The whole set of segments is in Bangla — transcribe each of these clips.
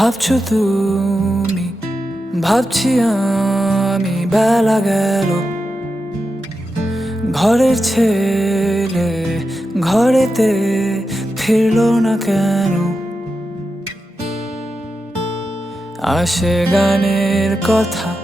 ভাবছ তুমি? ভাবছি আমি বেলা গেল। ঘরের ছেলে ঘরেতে ফিরল না কেন? আসে গানের কথা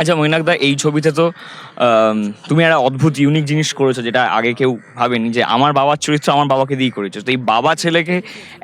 আচ্ছা মৈনাকদা এই ছবিতে তো তুমি একটা অদ্ভুত ইউনিক জিনিস করেছ যেটা আগে কেউ ভাবেনি যে আমার বাবার চরিত্র আমার বাবাকে দিয়েই করেছ। তো এই বাবা ছেলেকে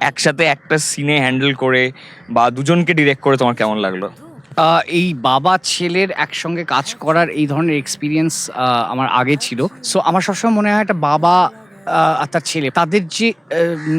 একসাথে একটা সিনে হ্যান্ডেল করে বা দুজনকে ডিরেক্ট করে তোমার কেমন লাগল? এই বাবা ছেলের একসঙ্গে কাজ করার এই ধরনের এক্সপিরিয়েন্স আমার আগে ছিল। সো আমার সবসময় মনে হয় একটা বাবা আর তার ছেলে তাদের যে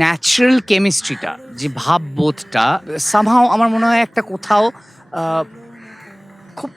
ন্যাচারাল কেমিস্ট্রিটা যে ভাববোধটা সামহাও আমার মনে হয় একটা কোথাও খুব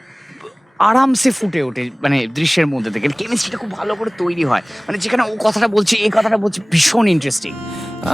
আরামসে ফুটে ওঠে মানে দৃশ্যের মধ্যে থেকে। কেমিস্ট্রিটা খুব ভালো করে তৈরি হয়। মানে যেখানে ও কথাটা বলছে এই কথাটা বলছে ভীষণ ইন্টারেস্টিং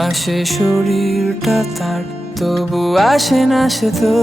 আসে শরীরটা তার তবু আসে না সে তো।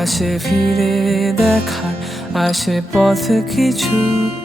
আসে ফিরে দেখার আসে পথ কিছু।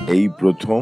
এই প্রথম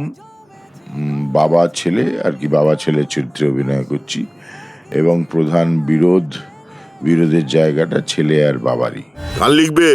বাবা ছেলে আর কি বাবা ছেলে চরিত্রে অভিনয় করছি এবং প্রধান বিরোধ বিরোধের জায়গাটা ছেলে আর বাবারই। গান লিখবে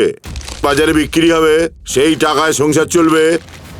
বাজারে বিক্রি হবে সেই টাকায় সংসার চলবে।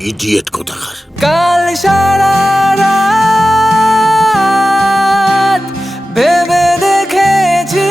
ইডিয়েট কোথাকার। কাল সারা রাত ভেবে দেখেছি।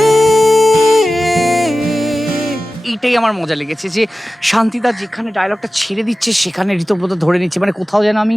এইটাই আমার মজা লেগেছে যে শান্তিদা যেখানে ডায়লগটা ছেড়ে দিচ্ছে সেখানে ঋতব্রত ধরে নিচ্ছে। মানে কোথাও যেন আমি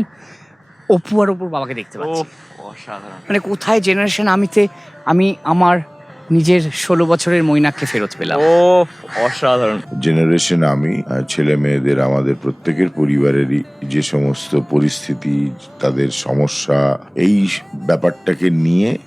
অপু আর অপুর বাবাকে দেখতে পাচ্ছি। মানে কোথায় জেনারেশন আমিতে আমি আমার নিজের ষোলো বছরের মৈনাককে ফেরত পেলাম। ও অসাধারণ। জেনারেশন আমি আর ছেলে মেয়েদের আমাদের প্রত্যেকের পরিবারেরই যে সমস্ত পরিস্থিতি তাদের সমস্যা এই ব্যাপারটাকে নিয়ে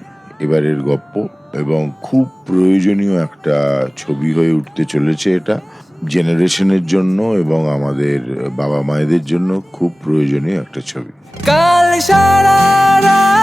এবারের গপ্প এবং খুব প্রয়োজনীয় একটা ছবি হয়ে উঠতে চলেছে এটা। জেনারেশনের জন্য এবং আমাদের বাবা মায়েদের জন্য খুব প্রয়োজনীয় একটা ছবি। কাল সারা